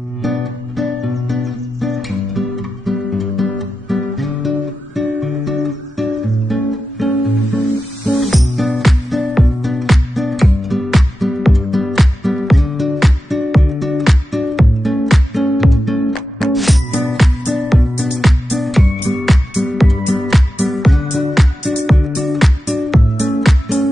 you